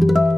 you